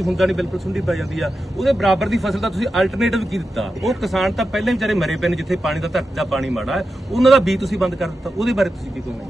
'ਚ ਹੁੰਦਾ ਨਹੀਂ ਬਿਲਕੁਲ ਸੁੰਡੀ ਪੈ ਜਾਂਦੀ ਆ। ਉਹਦੇ ਬਰਾਬਰ ਦੀ ਫਸਲ ਦਾ ਤੁਸੀਂ ਅਲਟਰਨੇਟਿਵ ਕੀ ਦਿੱਤਾ? ਉਹ ਕਿਸਾਨ ਤਾਂ ਪਹਿਲਾਂ ਹੀ ਵਿਚਾਰੇ ਮਰੇ ਪਏ ਨੇ ਜਿੱਥੇ ਪਾਣੀ ਦਾ ਧਰਤੀ ਦਾ ਪਾਣੀ ਮਾੜਾ ਹੈ। ਉਹਨਾਂ ਦਾ ਬੀ ਤੁਸੀਂ ਬੰਦ ਕਰ ਦਿੱਤਾ। ਉਹਦੇ ਬਾਰੇ ਤੁਸੀਂ ਕੀ ਕਹੋਗੇ?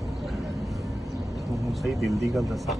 ਤੁਹਾਨੂੰ ਸਹੀ ਦਿਲ ਦੀ ਗੱਲ ਦੱਸਾਂ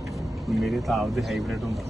ਮੇਰੇ ਤਾਂ ਆਪਦੇ ਹਾਈਬ੍ਰਿਡ ਹੁੰਦਾ।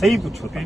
ਸਹੀ ਪੁੱਛੋ ਤਾਂ।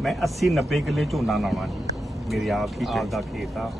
ਮੈਂ 80 90 ਕਿੱਲੇ ਝੋਨਾ ਲਾਉਣਾ ਜੀ। ਮੇਰੇ ਆਪ ਹੀ ਆਪ ਦਾ ਖੇਤ ਆ।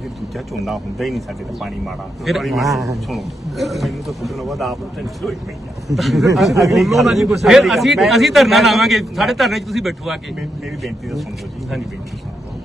ਇਹ ਦੂਜਾ ਝੋਨਾ ਹੁੰਦਾ ਹੀ ਨਹੀਂ ਸਾਡੇ ਤਾਂ ਪਾਣੀ ਮਾੜਾ ਪਾਣੀ ਮਾੜਾ। ਸੁਣੋ ਮੈਨੂੰ ਤਾਂ ਤੁਹਾਡੇ ਨਾਲ ਬਾਅਦ ਆਪ ਟੈਨਸ਼ਨ ਹੋਈ ਪਈ ਆ ਅਗਲੀ ਬੋਲੋ ਨਾ ਜੀ ਕੁਛ। ਫਿਰ ਅਸੀਂ ਮੈਂ- ਅਸੀਂ ਧਰਨਾ ਮੈਂ- ਲਾਵਾਂਗੇ ਸਾਡੇ ਧਰਨੇ 'ਚ ਤੁਸੀਂ ਬੈਠੋ ਆ ਕੇ ਮੇ- ਮੇਰੀ ਬੇਨਤੀ ਤਾਂ ਸੁਣ ਲਓ ਜੀ ਹਾਂਜੀ। ਬੇਨਤੀ ਸੁਣ ਲਓ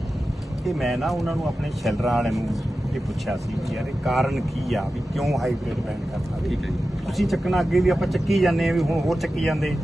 ਕਿ ਮੈਂ ਨਾ ਉਹਨਾਂ ਨੂੰ ਆਪਣੇ ਸ਼ੈਲਰਾਂ ਵਾਲਿਆਂ ਨੂੰ ਇਹ ਪੁੱਛਿਆ ਸੀ ਕਿ ਯਾਰ ਇਹ ਕਾਰਨ ਕੀ ਆ ਵੀ ਕਿਉਂ ਹਾਈਬ੍ਰਿਡ ਬੈਨ ਕਰਤਾ ਵੀ ਠੀਕ ਹੈ ਜੀ ਤੁਸੀਂ ਚੱਕਣਾ ਅੱਗੇ ਵੀ ਆਪਾਂ ਚੱਕੀ ਜਾਂਦੇ ਆ ਵੀ ਹੁਣ ਹੋਰ ਚੱਕੀ ਜਾਂਦੇ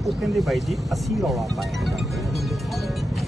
ਉਹ ਕਹਿੰਦੇ ਬਾਈ ਜੀ ਅਸੀਂ ਰੌਲਾ ਪਾਇਆ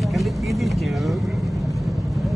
ਕਹਿੰਦੇ ਇਹਦੇ ਚ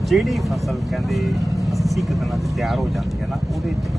ਜਿਹੜੀ ਫਸਲ ਕਹਿੰਦੇ 80 ਕੁ ਦਿਨਾਂ ਚ ਤਿਆਰ ਹੋ ਜਾਂਦੀ ਹੈ ਨਾ ਉਹਦੇ ਚ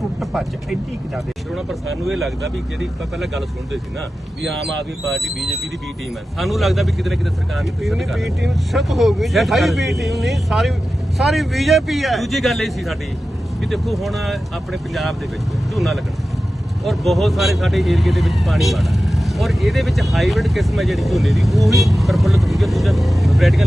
ਟੁੱਟ ਭੱਜ ਐਡੀ ਕੁ ਜ਼ਿਆਦਾ। ਸ਼ਰੋਣਾ ਪਰ ਸਾਨੂੰ ਇਹ ਲੱਗਦਾ ਵੀ ਜਿਹੜੀ ਆਪਾਂ ਪਹਿਲਾਂ ਗੱਲ ਸੁਣਦੇ ਸੀ ਨਾ ਵੀ ਆਮ ਆਦਮੀ ਪਾਰਟੀ ਬੀਜੇਪੀ ਦੀ ਬੀ ਟੀਮ ਹੈ। ਸਾਨੂੰ ਲੱਗਦਾ ਵੀ ਕਿਤੇ ਨਾ ਕਿਤੇ ਸਰਕਾਰ ਦੀ ਟੀਮ ਸਰਕਾਰ ਬੀ ਟੀਮ ਸਤ ਹੋ ਗਈ ਜੀ ਸਿੱਧ ਕਰ ਬੀ। ਟੀਮ ਨਹੀਂ ਸਾਰੀ ਸਾਰੀ ਬੀਜੇਪੀ ਹੈ। ਦੂਜੀ ਗੱਲ ਇਹ ਸੀ ਸਾਡੀ ਵੀ ਦੇਖੋ ਹੁਣ ਆਪਣੇ ਪੰਜਾਬ ਦੇ ਵਿੱਚ ਝੋਨਾ ਲੱਗਣਾ ਔਰ ਬਹੁਤ ਸਾਰੇ ਸਾਡੇ ਏਰੀਏ ਦੇ ਵਿੱਚ ਪਾਣੀ ਮਾੜਾ ਔਰ ਇਹਦੇ ਵਿੱਚ ਹਾਈਬ੍ਰਿਡ ਕਿਸਮ ਹੈ ਜਿਹੜੀ ਝੋਨੇ ਦੀ ਉਹੀ ਪ੍ਰਫੁੱਲਤ ਹੁੰਦੀ ਹੈ ਦੂਜਾ ਵੈਰਾਈਟੀਆਂ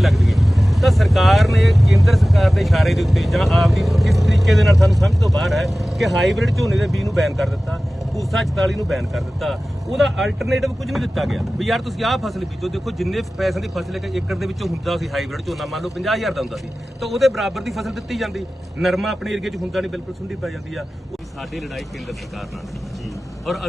ਲੱਗਦੀਆਂ। ਤਾਂ ਸਰਕਾਰ ਨੇ ਕੇਂਦਰ ਸਰਕਾਰ ਦੇ ਇਸ਼ਾਰੇ ਦੇ ਉੱਤੇ ਜਾਂ ਆਪ ਦੀ ਕਿਸ ਤਰੀਕੇ ਦੇ ਨਾਲ ਸਾਨੂੰ ਸਮਝ ਤੋਂ ਬਾਹਰ ਹੈ ਕਿ ਹਾਈਬ੍ਰਿਡ ਝੋਨੇ ਦੇ ਬੀਜ ਨੂੰ ਬੈਨ ਕਰ ਦਿੱਤਾ ਪੂਸਾ 44 ਨੂੰ ਬੈਨ ਕਰ ਦਿੱਤਾ। ਉਹਦਾ ਅਲਟਰਨੇਟਿਵ ਕੁਝ ਨਹੀਂ ਦਿੱਤਾ ਗਿਆ। ਵੀ ਯਾਰ ਤੁਸੀਂ ਆਹ ਫਸਲ ਬੀਜੋ ਦੇਖੋ ਜਿੰਨੇ ਪੈਸਿਆਂ ਦੀ ਫਸਲ ਇੱਕ ਏਕੜ ਦੇ ਵਿੱਚੋਂ ਹੁੰਦਾ ਸੀ ਹਾਈਬ੍ਰਿਡ ਝੋਨਾ ਮੰਨ ਲਓ 50000 ਦਾ ਹੁੰਦਾ ਸੀ ਤਾਂ ਉਹਦੇ ਬਰਾਬਰ ਦੀ ਫਸਲ ਦਿੱਤੀ ਜਾਂਦੀ। ਨਰਮਾ ਆਪਣੇ ਏਰੀਏ 'ਚ ਹੁੰਦਾ ਨਹੀਂ ਬਿਲਕੁਲ ਸੁੰਡੀ ਪੈ ਜਾਂਦੀ ਆ। ਉਹ ਸਾਡੀ ਲੜਾਈ ਕੇਂਦਰ ਸਰਕਾਰ ਨਾਲ ਸੀ। ਜੀ। ਔਰ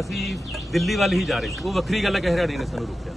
ਅਸੀਂ ਦਿੱਲੀ ਵੱਲ ਹੀ ਜਾ ਰਹੇ ਸੀ। ਉਹ ਵੱਖਰੀ ਗੱਲ ਹੈ ਕਿ ਹਰਿਆਣੇ ਨੇ ਸਾਨੂੰ ਰੋਕਿਆ।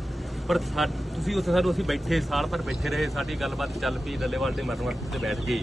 ਪਰ ਸਾ- ਤੁਸੀਂ ਉੱਥੇ ਸਾਨੂੰ ਅਸੀਂ ਬੈਠੇ, ਸਾਲ ਭਰ ਬੈਠੇ ਰਹੇ, ਸਾਡੀ ਗੱਲਬਾਤ ਚੱਲ ਪਈ ਡੱਲੇਵਾਲ ਦੇ ਮਰਨ ਤੇ ਬੈਠ ਗਏ।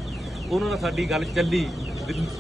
ਉਹਨਾਂ ਨਾਲ ਸਾਡੀ ਗੱਲ ਚੱਲੀ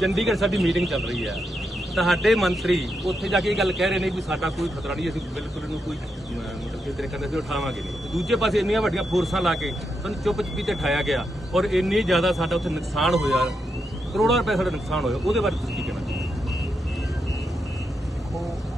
ਚੰਡੀਗੜ੍ਹ ਸਾਡੀ ਮੀਟਿੰਗ ਚੱਲ ਰਹੀ ਹੈ। ਤੁਹਾਡੇ ਮੰਤਰੀ ਉੱਥੇ ਜਾ ਕੇ ਇਹ ਗੱਲ ਕਹਿ ਰਹੇ ਨੇ ਵੀ ਸਾਡਾ ਕੋਈ ਖਤਰਾ ਨਹੀਂ, ਅਸੀਂ ਬਿਲਕੁਲ ਇਹਨੂੰ ਕੋਈ ਮਤਲਬ ਕਿ ਤਰੀਕੇ ਨਾਲ ਅਸੀਂ ਉਠਾਵਾਂਗੇ ਨਹੀਂ। ਦੂਜੇ ਪਾਸੇ ਇੰਨੀਆਂ ਵੱਡੀਆਂ ਫੋਰਸਾਂ ਲਾ ਕੇ ਸਾਨੂੰ ਚੁੱਪ ਚੁੱਪੀ ਤੇ ਠਾਇਆ ਗਿਆ ਔਰ ਇੰਨੀ ਜ਼ਿਆਦਾ ਸਾਡਾ ਉੱਥੇ ਨੁਕਸਾਨ ਹੋਇਆ, ਕਰੋੜਾਂ ਰੁਪਏ ਸਾਡਾ ਨੁਕਸਾਨ ਹੋਇਆ, ਉਹਦੇ ਬਾਰੇ ਤੁਸੀਂ ਕੀ ਕਹਿਣਾ ਚਾਹੁੰਦੇ ਦੇਖੋ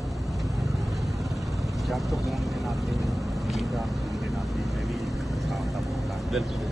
ਜੱਟ ਹੋਣ ਦੇ ਨਾਤੇ ਜ਼ਿਮੀਂਦਾਰ ਹੋਣ ਦੇ ਨਾਤੇ ਮੈਂ ਵੀ ਇੱਕ ਦਾ ਹਾਂ। ਬਿਲਕੁਲ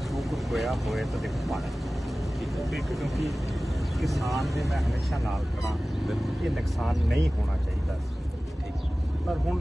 ਸ਼ੁਕਰ ਹੋਇਆ ਹੋਏ ਤਾਂ ਦੇਖੋ ਪਾਣਾ। ਠੀਕ ਹੈ। ਕਿਉਂਕਿ ਕਿਸਾਨ ਦੇ ਮੈਂ ਹਮੇਸ਼ਾ ਨਾਲ ਖੜਾ ਬਿਲਕੁਲ। ਇਹ ਨੁਕਸਾਨ ਨਹੀਂ ਹੋਣਾ ਚਾਹੀਦਾ ਸੀ। ਠੀਕ। ਪਰ ਹੁਣ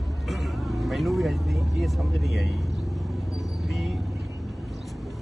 ਮੈਨੂੰ ਵੀ ਅਜੇ ਦੀ ਇਹ ਸਮਝ ਨਹੀਂ ਆਈ ਵੀ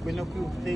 ਕੋਈ ਨਾ ਕੋਈ ਉੱਤੇ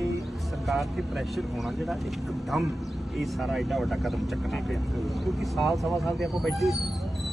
ਸਰਕਾਰ ਤੇ ਪ੍ਰੈਸ਼ਰ ਹੋਣਾ ਜਿਹੜਾ ਇੱਕਦਮ ਇਹ ਸਾਰਾ ਐਡਾ ਵੱਡਾ ਕਦਮ ਚੱਕਣਾ ਪਿਆ। ਕਿਉਂਕਿ ਸਾਲ ਸਵਾ ਸਾਲ ਦੇ ਆਪਾਂ ਬੈਠੇ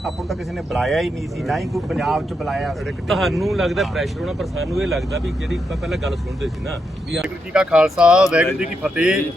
ਆਪਾਂ ਨੂੰ ਤਾਂ ਕਿਸੇ ਨੇ ਬੁਲਾਇਆ ਹੀ ਨਹੀਂ ਸੀ ਨਾ ਹੀ ਕੋਈ ਪੰਜਾਬ 'ਚ ਬੁਲਾਇਆ ਸੀ। ਤੁਹਾਨੂੰ ਲੱਗਦਾ ਪ੍ਰੈਸ਼ਰ ਹੋਣਾ ਪਰ ਸਾਨੂੰ ਇਹ ਲੱਗਦਾ ਵੀ ਜਿਹੜੀ ਆਪਾਂ ਪਹਿਲਾਂ ਗੱਲ ਸੁਣਦੇ ਸੀ ਨਾ ਵੀ ਵਾਹਿਗੁਰੂ ਜੀ ਕਾ ਖਾਲਸਾ ਵਾਹਿਗੁਰੂ ਜੀ ਕੀ ਫਤਿਹ।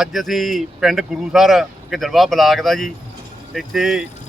ਅੱਜ ਅਸੀਂ ਪਿੰਡ ਗੁਰੂਸਰ ਗਿੱਦੜਵਾ ਬਲਾਕ ਦਾ ਜੀ ਇੱਥੇ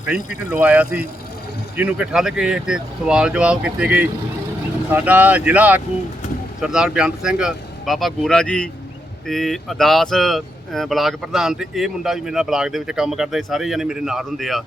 ਬੈਂਪੀ ਢਿੱਲੋਂ ਆਇਆ ਸੀ ਜਿਹਨੂੰ ਕਿ ਠੱਲ ਕੇ ਇੱਥੇ ਸਵਾਲ ਜਵਾਬ ਕੀਤੇ ਗਏ। ਸਾਡਾ ਜ਼ਿਲ੍ਹਾ ਆਗੂ ਸਰਦਾਰ ਬੇਅੰਤ ਸਿੰਘ, ਬਾਬਾ ਗੋਰਾ ਜੀ ਤੇ ਅਦਾਸ ਬਲਾਕ ਪ੍ਰਧਾਨ ਤੇ ਇਹ ਮੁੰਡਾ ਵੀ ਮੇਰੇ ਨਾਲ ਬਲਾਕ ਦੇ ਵਿੱਚ ਕੰਮ ਕਰਦਾ ਸਾਰੇ ਜਣੇ ਮੇਰੇ ਨਾਲ ਹੁੰਦੇ ਆ।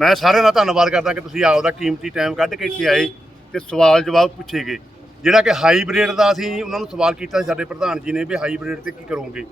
ਮੈਂ ਸਾਰਿਆਂ ਦਾ ਧੰਨਵਾਦ ਕਰਦਾ ਕਿ ਤੁਸੀਂ ਆਪਦਾ ਕੀਮਤੀ ਟਾਈਮ ਕੱਢ ਕੇ ਇੱਥੇ ਆਏ ਤੇ ਸਵਾਲ ਜਵਾਬ ਪੁੱਛੇ ਗਏ। ਜਿਹੜਾ ਕਿ ਹਾਈਬ੍ਰਿਡ ਦਾ ਅਸੀਂ ਉਹਨਾਂ ਨੂੰ ਸਵਾਲ ਕੀਤਾ ਸੀ ਸਾਡੇ ਪ੍ਰਧਾਨ ਜੀ ਨੇ ਵੀ ਹਾਈਬ੍ਰਿਡ ਤੇ ਕੀ ਕਰੋਗੇ।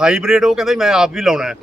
ਹਾਈਬ੍ਰਿਡ ਉਹ ਕਹਿੰਦੇ ਮੈਂ ਆਪ ਵੀ ਲਾਉਣਾ ਹੈ।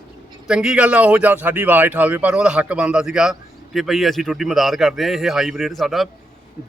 ਚੰਗੀ ਗੱਲ ਆ ਉਹ ਜਦ ਸਾਡੀ ਆਵਾਜ਼ ਠਾਵੇ ਪਰ ਉਹਦਾ ਹੱਕ ਬਣਦਾ ਸੀਗਾ ਕਿ ਭਈ ਅਸੀਂ ਤੁਹਾਡੀ ਮਦਦ ਕਰਦੇ ਹਾਂ, ਇਹ ਹਾਈਬ੍ਰਿਡ ਸਾਡਾ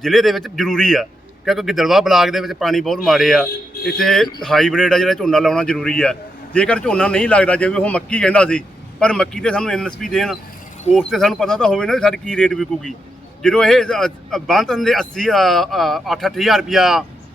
ਜ਼ਿਲ੍ਹੇ ਦੇ ਵਿੱਚ ਜ਼ਰੂਰੀ ਆ। ਕਿਉਂਕਿ ਗਿੱਦੜਵਾ ਬਲਾਕ ਦੇ ਵਿੱਚ ਪਾਣੀ ਬਹੁਤ ਮਾੜੇ ਆ, ਇੱਥੇ ਹਾਈਬ੍ਰਿਡ ਆ ਜਿਹੜਾ ਝੋਨਾ ਲਾਉਣਾ ਜ਼ਰੂਰੀ ਆ। ਜੇਕਰ ਝੋਨਾ ਨਹੀਂ ਲੱਗਦਾ ਜਿਵੇਂ ਉਹ ਮੱਕੀ ਕਹਿੰਦਾ ਸੀ, ਪਰ ਮੱਕੀ ਤੇ ਸਾਨੂੰ ਐਨਐਸਪੀ ਦੇਣ, ਉਸ ਤੇ ਸਾਨੂੰ ਪਤਾ ਤਾਂ ਹੋਵੇ ਨਾ ਵੀ ਸਾਡੀ ਕੀ ਰੇਟ ਵਿਕੂਗੀ। ਜਦੋਂ ਇਹ ਬੰਤਨ ਦੇ 80 8-8000 ਰੁਪਿਆ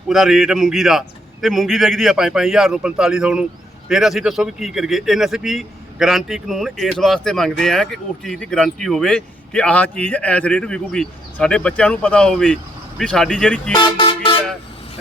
ਉਹਦਾ ਰੇਟ ਮੂੰਗੀ ਦਾ, ਤੇ ਮੂੰਗੀ ਵਿਕਦੀ ਆ 5-5000 ਨੂੰ 4500 ਨੂੰ। ਫਿਰ ਅਸੀਂ ਦੱਸੋ ਵੀ ਕੀ ਕਰੀਏ? ਐਨਐਸਪੀ ਗਾਰੰਟੀ ਕਾਨੂੰਨ ਇਸ ਵਾਸਤੇ ਮੰਗਦੇ ਆ ਕਿ ਉਸ ਚੀਜ਼ ਦੀ ਗਾਰੰਟੀ ਹੋਵੇ ਕਿ ਆਹ ਚੀਜ਼ ਐਸ ਰੇਟ ਵਿਕੂਗੀ। ਸਾਡੇ ਬੱਚਿਆਂ ਨੂੰ ਪਤਾ ਹੋਵੇ ਵੀ ਸਾਡੀ ਜਿਹੜੀ ਚੀਜ਼ ਮੂੰਗੀ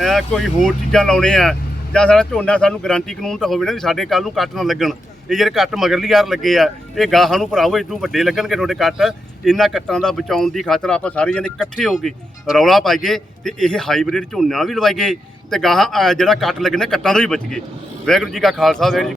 ਆ ਕੋਈ ਹੋਰ ਚੀਜ਼ਾਂ ਲਾਉਣੇ ਆ, ਜਾਂ ਸਾਡਾ ਝੋਨਾ ਸਾਨੂੰ ਗਾਰੰਟੀ ਕਾਨੂੰਨ ਤਾਂ ਹੋਵੇ ਨਾ ਵੀ ਸਾਡੇ ਕੱਲ ਨੂੰ ਕੱਟ ਨਾ ਲੱਗਣ। ਇਹ ਜਿਹੜੇ ਕੱਟ ਮਗਰਲੀ ਯਾਰ ਲੱਗੇ ਆ, ਇਹ ਗਾਹਾਂ ਨੂੰ ਭਰਾਵੋ ਇਦੋਂ ਵੱਡੇ ਲੱਗਣਗੇ ਤੁਹਾਡੇ ਕੱਟ। ਇਹਨਾਂ ਕੱਟਾਂ ਦਾ ਬਚਾਉਣ ਦੀ ਖਾਤਰ ਆਪਾਂ ਸਾਰੇ ਜਣੇ ਇਕੱਠੇ ਹੋ ਕੇ ਰੌਲਾ ਪਾਈਏ ਤੇ ਇਹ ਹਾਈਬ੍ਰਿਡ ਝੋਨਾ ਵੀ ਲਵਾਈਏ ਤੇ ਗਾਹਾਂ ਜਿਹੜਾ ਕੱਟ ਲੱਗਣੇ, ਕੱਟਾਂ ਤੋਂ ਵੀ ਬਚ ਗਏ ਵਾਹਿਗੁਰੂ ਜੀ ਕਾ ਖਾਲਸਾ, ਵਾਹਿਗੁਰੂ